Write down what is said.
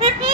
Happy